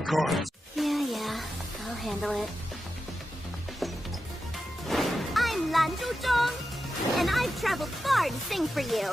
cards. Yeah, yeah. I'll handle it. I'm Lan Zhuzhong, and I've traveled far to sing for you.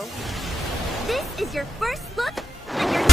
This is your first look at your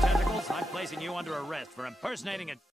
tentacles, I'm placing you under arrest for impersonating a